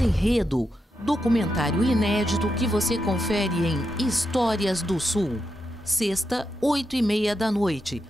Enredo, documentário inédito que você confere em Histórias do Sul. Sexta, oito e meia da noite